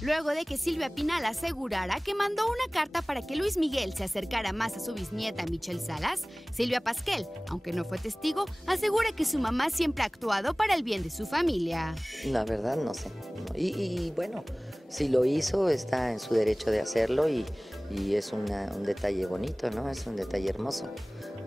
luego de que Silvia Pinal asegurara que mandó una carta para que Luis Miguel se acercara más a su bisnieta Michelle Salas, Silvia Pasquel, aunque no fue testigo, asegura que su mamá siempre ha actuado para el bien de su familia. La verdad no sé. Y, bueno, si lo hizo está en su derecho de hacerlo y, es un detalle bonito, ¿no? Es un detalle hermoso.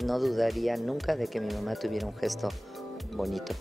No dudaría nunca de que mi mamá tuviera un gesto bonito.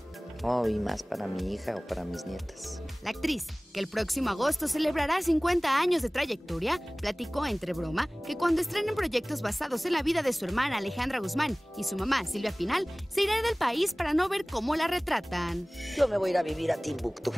Oh, y más para mi hija o para mis nietas. La actriz, que el próximo agosto celebrará 50 años de trayectoria, platicó entre broma que cuando estrenen proyectos basados en la vida de su hermana Alejandra Guzmán y su mamá Silvia Pinal, se irá del país para no ver cómo la retratan. Yo me voy a ir a vivir a Timbuktu.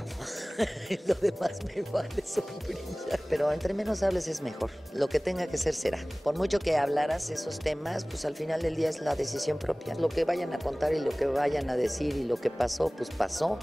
Lo demás me vale sombrilla. Pero entre menos hables es mejor. Lo que tenga que ser será. Por mucho que hablaras esos temas, pues al final del día es la decisión propia. Lo que vayan a contar y lo que vayan a decir y lo que pasó, pues pasó.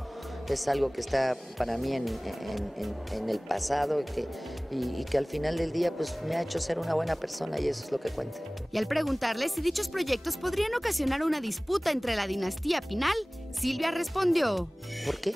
Es algo que está para mí en, en- en- en el pasado y que, y- y que al final del día pues me ha hecho ser una buena persona y eso es lo que cuenta. Y al preguntarle si dichos proyectos podrían ocasionar una disputa entre la dinastía Pinal, Silvia respondió. ¿Por qué?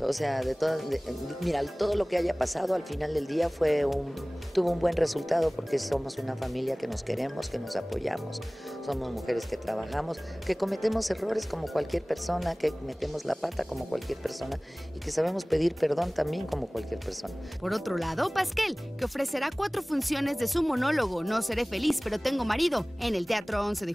O sea, de todo, de- mira, todo lo que haya pasado al final del día fue un, tuvo un buen resultado porque somos una familia que nos queremos, que nos apoyamos, somos mujeres que trabajamos, que cometemos errores como cualquier persona, que metemos la pata como cualquier persona y que sabemos pedir perdón también como cualquier persona. Por otro lado, Pasquel, que ofrecerá cuatro funciones de su monólogo No seré feliz, pero tengo marido en el Teatro 11 de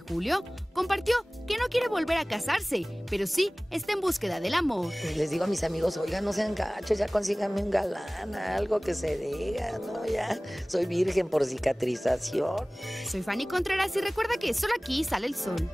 Julio, compartió que no quiere volver a casarse, pero sí está en búsqueda del amor. Les digo a mis amigos, oigan, no sean gachos, ya consíganme un galán, algo que se diga, ¿no? Ya soy virgen por cicatrización. Soy Fanny Contreras y recuerda que solo aquí sale el sol.